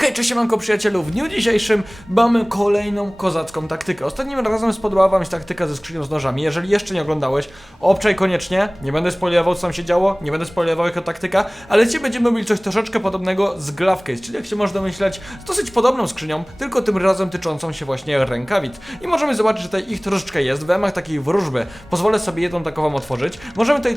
Hej, cześć, siemanko przyjacielu, w dniu dzisiejszym mamy kolejną kozacką taktykę. Ostatnim razem spodobała wam się taktyka ze skrzynią z nożami. Jeżeli jeszcze nie oglądałeś, obczaj koniecznie. Nie będę spoilerował co tam się działo, nie będę spoilerował jako taktyka, ale dzisiaj będziemy robili coś troszeczkę podobnego z Glove Case, czyli jak się można domyśleć, z dosyć podobną skrzynią, tylko tym razem tyczącą się właśnie rękawic. I możemy zobaczyć, że tutaj ich troszeczkę jest, w ramach takiej wróżby. Pozwolę sobie jedną takową otworzyć. Możemy tutaj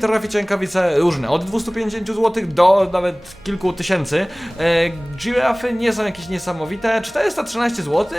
trafić rękawice różne, od 250 zł do nawet kilku tysięcy. E, girafy nie są jakieś niesamowite, 413 zł,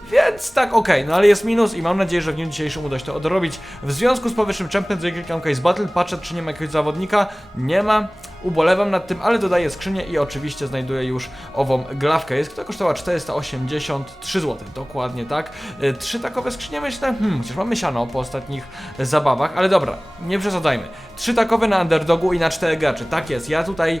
więc tak okej, no ale jest minus i mam nadzieję, że w dniu dzisiejszym uda się to odrobić. W związku z powyższym czempem z klikam Case Battle, patrzę czy nie ma jakiegoś zawodnika, nie ma, ubolewam nad tym, ale dodaję skrzynię i oczywiście znajduję już ową glawkę, jest, która kosztowała 483 zł, dokładnie tak. E, Trzy takowe skrzynie myślę, hmm, chociaż mamy siano po ostatnich zabawach, ale dobra, nie przesadzajmy. Trzy takowe na underdogu i na cztery graczy, tak jest, ja tutaj,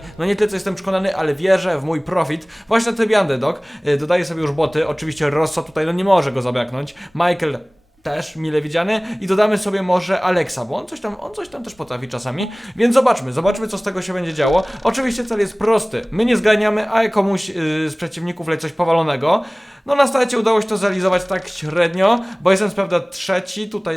no nie tyle co jestem przekonany, ale wierzę w mój profit, właśnie na trybie underdog, E, dodaję sobie już boty, oczywiście Rosso tutaj, no nie może go zabraknąć, Michael też mile widziany. I dodamy sobie może Alexa, bo on coś tam, on coś tam też potrafi czasami, więc zobaczmy, zobaczmy co z tego się będzie działo. Oczywiście cel jest prosty, my nie zganiamy, a komuś yy, z przeciwników leci coś powalonego. No na starcie udało się to zrealizować tak średnio, bo jestem prawda trzeci tutaj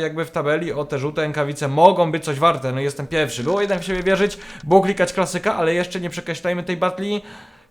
jakby w tabeli, o te żółte rękawice mogą być coś warte, no jestem pierwszy, było jednak w siebie wierzyć, było klikać klasyka, ale jeszcze nie przekreślajmy tej batli,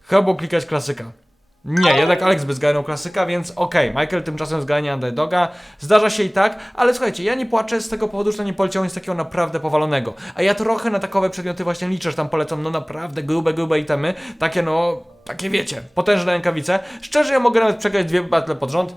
chyba było klikać klasyka. Nie, jednak Alex by zgarnął klasyka, więc okej, Michael tymczasem zgarnia underdoga. Zdarza się i tak, ale słuchajcie, ja nie płaczę z tego powodu, że to nie poleciał nic takiego naprawdę powalonego. A ja trochę na takowe przedmioty właśnie liczę, że tam polecą no naprawdę grube, grube itemy. Takie no, takie wiecie, potężne rękawice. Szczerze, ja mogę nawet przegrać dwie battle pod rząd.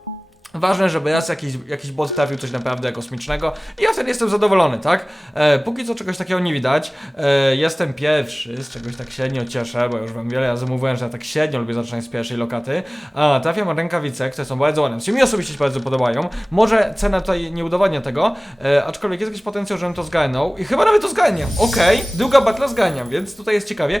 Ważne, żeby raz jakiś, jakiś bot trafił coś naprawdę kosmicznego i ja wtedy jestem zadowolony, tak? E, póki co czegoś takiego nie widać. E, jestem pierwszy, z czegoś tak średnio cieszę, bo już wam wiele razy mówiłem, że ja tak średnio lubię zaczynać z pierwszej lokaty. A, trafiam rękawice, które są bardzo ładne. Się mi osobiście się bardzo podobają. Może cena tutaj nie udowadnia tego, e, aczkolwiek jest jakiś potencjał, żebym to zgarnął i chyba nawet to zgarniam. Okej, druga battle zgarniam, więc tutaj jest ciekawie.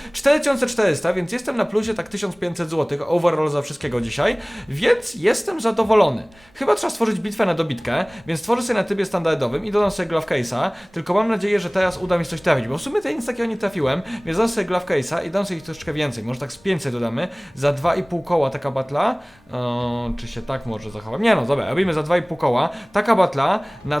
4400, więc jestem na plusie tak 1500 zł overall za wszystkiego dzisiaj, więc jestem zadowolony. Chyba trzeba stworzyć bitwę na dobitkę, więc stworzę sobie na trybie standardowym i dodam sobie glove case'a, tylko mam nadzieję, że teraz uda mi coś trafić, bo w sumie to nic takiego nie trafiłem, więc dam sobie glove case'a i dam sobie ich troszeczkę więcej, może tak z 500 dodamy, za 2,5 koła taka batla, Eee, czy się tak może zachowam? Nie no, dobra, robimy za 2,5 koła, taka batla na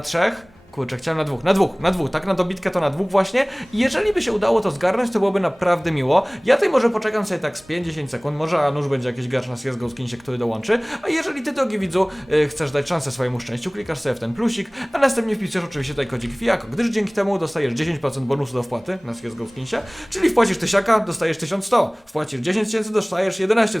trzech, Kurczę, chciałem na dwóch, na dwóch, na dwóch, tak na dobitkę to na dwóch właśnie. I jeżeli by się udało to zgarnąć, to byłoby naprawdę miło. Ja tutaj może poczekam sobie tak z 5-10 sekund, może a nuż będzie jakiś gracz na CSGO skinsie, który dołączy. A jeżeli ty, drogi widzu, y, chcesz dać szansę swojemu szczęściu, klikasz sobie w ten plusik, a następnie wpisujesz oczywiście tutaj kodzik FIAKO, gdyż dzięki temu dostajesz 10% bonusu do wpłaty na CSGO skinsie, czyli wpłacisz tysiaka, dostajesz 1100, wpłacisz 10 tysięcy, dostajesz 11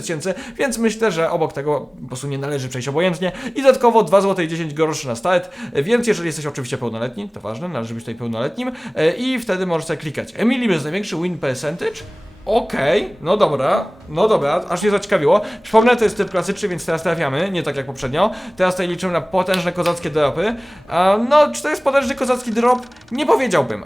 tysięcy, więc myślę, że obok tego po prostu nie należy przejść obojętnie. I dodatkowo 2 zł i 10 groszy na start, więc jeżeli jesteś oczywiście pełnoletni, to ważne, należy być tutaj pełnoletnim e, i wtedy możesz sobie klikać. Emily jest największy win percentage. Okej, no dobra, no dobra, aż mnie zaciekawiło. Przypomnę, to jest tryb klasyczny, więc teraz trafiamy, nie tak jak poprzednio. Teraz tutaj liczymy na potężne kozackie dropy. A, no, czy to jest potężny kozacki drop? Nie powiedziałbym,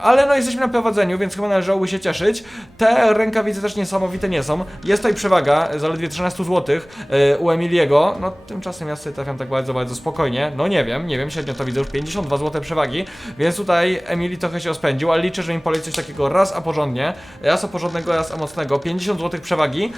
ale no jesteśmy na prowadzeniu, więc chyba należałoby się cieszyć. Te rękawice też niesamowite nie są. Jest tutaj przewaga, zaledwie 13 zł e, u Emiliego. No, tymczasem ja sobie trafiam tak bardzo, bardzo spokojnie. No nie wiem, nie wiem, średnio to widzę już 52 zł przewagi, więc tutaj Emily trochę się rozpędził, ale liczę, że mi poleci coś takiego raz a porządnie, raz a porządnego, raz a mocnego. 50 zł przewagi.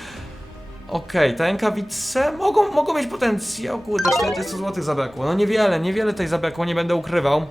Okej, te rękawice mogą, mogą mieć potencjał, kurde, 40 zł zabrakło. No niewiele, niewiele tutaj zabrakło, nie będę ukrywał.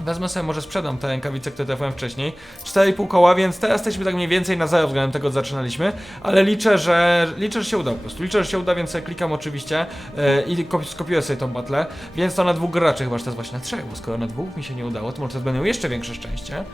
Wezmę sobie, może sprzedam te rękawice, które trafiłem wcześniej. 4,5 koła, więc teraz jesteśmy tak mniej więcej na zero względem tego, co zaczynaliśmy. Ale liczę, że liczę, że się uda po prostu. Liczę, że się uda, więc klikam oczywiście yy, i kopi skopiuję sobie tą batlę. Więc to na dwóch graczy, chyba że to jest właśnie na trzech, bo skoro na dwóch mi się nie udało, to może teraz miał jeszcze większe szczęście.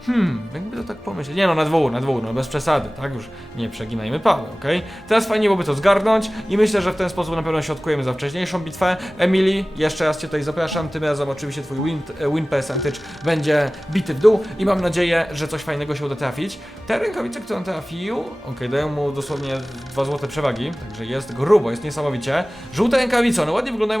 Hmm, jakby to tak pomyśleć. Nie no, na dwóch, na dwóch, no bez przesady, tak? Już nie przeginajmy pały, okej? Teraz fajnie byłoby to zgarnąć i myślę, że w ten sposób na pewno środkujemy za wcześniejszą bitwę. Emily, jeszcze raz Cię tutaj zapraszam, tym razem oczywiście Twój win, win percentage będzie bity w dół i mam nadzieję, że coś fajnego się uda trafić. Te rękawice, które on trafił, okej, dają mu dosłownie 2 złote przewagi, także jest grubo, jest niesamowicie. Żółte rękawice, one ładnie wyglądają,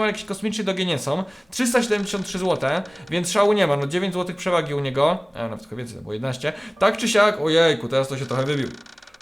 ale jakieś kosmiczne dogie nie są. 373 złote, więc szału nie ma, no 9 złotych przewagi u niego, a nawet trochę więcej, było 11. Tak czy siak, ojejku, teraz to się trochę wybił.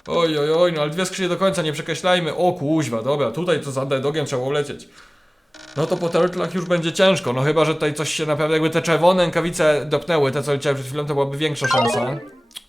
Oj, oj, oj, no ale dwie skrzynie do końca, nie przekreślajmy. O kuźwa, dobra, tutaj to za dogiem trzeba ulecieć. No to po turtlach już będzie ciężko, no chyba, że tutaj coś się naprawdę, jakby te czerwone rękawice dopnęły, te co leciały przed chwilą, to byłaby większa szansa.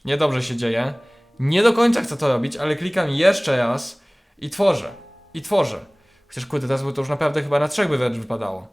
Niedobrze się dzieje. Nie do końca chcę to robić, ale klikam jeszcze raz i tworzę. i tworzę. Chociaż kurde, teraz by to już naprawdę chyba na trzech by wręcz wypadało.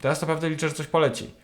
Teraz naprawdę liczę, że coś poleci.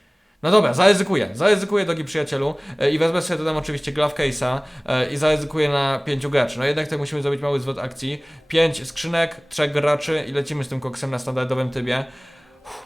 No dobra, zaryzykuję. Zaryzykuję, drogi przyjacielu. E, I wezmę sobie, dodam oczywiście glove case'a e, i zaryzykuję na pięciu graczy. No jednak tutaj musimy zrobić mały zwrot akcji. Pięć skrzynek, trzech graczy i lecimy z tym koksem na standardowym trybie.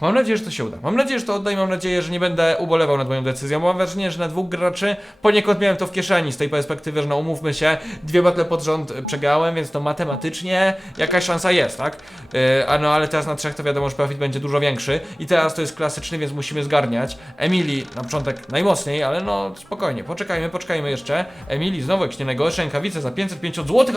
Mam nadzieję, że to się uda. Mam nadzieję, że to odda i mam nadzieję, że nie będę ubolewał nad moją decyzją, mam wrażenie, że na dwóch graczy poniekąd miałem to w kieszeni z tej perspektywy, że no umówmy się, dwie battle pod rząd y, przegrałem, więc to matematycznie jakaś szansa jest, tak? Yy, a no ale teraz na trzech to wiadomo, że profit będzie dużo większy i teraz to jest klasyczny, więc musimy zgarniać. Emily na początek najmocniej, ale no spokojnie, poczekajmy, poczekajmy jeszcze. Emily znowu jakieś nie najgorsze rękawice za 550 zł,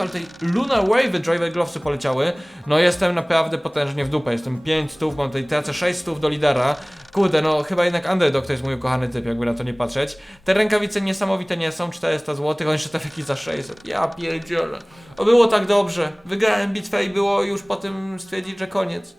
ale tej Lunar Wave Driver Glovesy poleciały. No jestem naprawdę potężnie w dupę, jestem 5 stów, mam tutaj tracę 6 stów do lidera. Kurde, no chyba jednak Underdog to jest mój ukochany typ, jakby na to nie patrzeć. Te rękawice niesamowite nie są, 400 zł, on jeszcze trafiki za 600. Ja pierdzielę. O, było tak dobrze. Wygrałem bitwę i było już po tym stwierdzić, że koniec.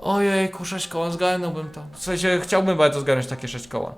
Ojej, 6 koła, zgarnąłbym to. W sensie, chciałbym bardzo zgarnąć takie 6 koła.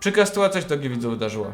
Przykra sytuacja się drogi widzów wydarzyła.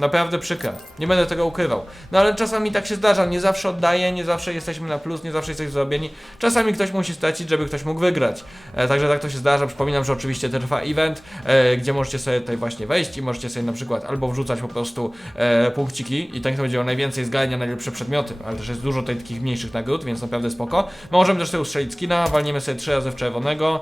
Naprawdę przykra. Nie będę tego ukrywał. No ale czasami tak się zdarza. Nie zawsze oddaję, nie zawsze jesteśmy na plus, nie zawsze jesteśmy zrobieni. Czasami ktoś musi stracić, żeby ktoś mógł wygrać. E, także tak to się zdarza. Przypominam, że oczywiście trwa event, e, gdzie możecie sobie tutaj właśnie wejść i możecie sobie na przykład albo wrzucać po prostu e, punkciki i ten, kto będzie miał najwięcej zgarnia najlepsze przedmioty. Ale też jest dużo tutaj takich mniejszych nagród, więc naprawdę spoko. Możemy też sobie ustrzelić skina, walniemy sobie trzy razy w czerwonego.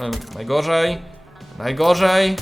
E, najgorzej. Najgorzej.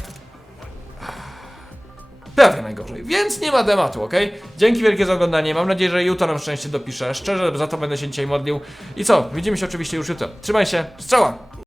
Prawie najgorzej, więc nie ma tematu, ok? Dzięki wielkie za oglądanie, mam nadzieję, że jutro nam szczęście dopiszę. Szczerze, za to będę się dzisiaj modlił. I co? Widzimy się oczywiście już jutro. Trzymaj się, strzała!